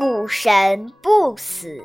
故神不死，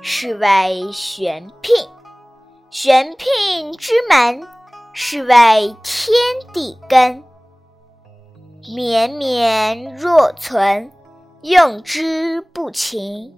是谓玄牝。玄牝之门，是谓天地根。绵绵若存，用之不勤。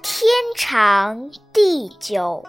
天长地久，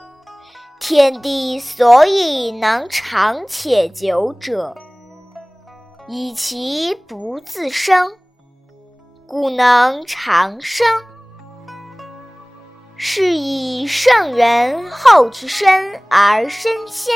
天地所以能长且久者，以其不自生。故能长生，是以圣人后其身而身先，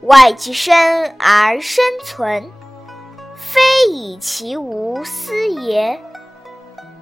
外其身而身存，非以其无私也，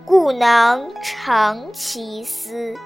故能成其私。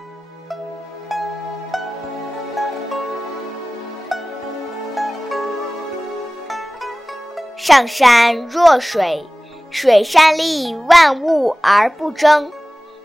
上善若水。水善利万物而不争，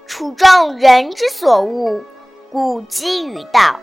处众人之所恶，故几于道。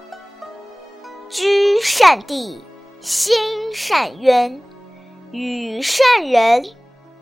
居善地，心善渊，与善人，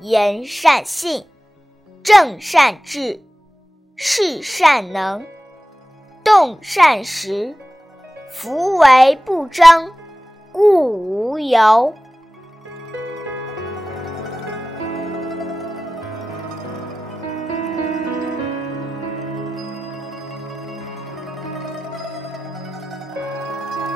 言善信，正善治，事善能，动善时，夫为不争，故无尤。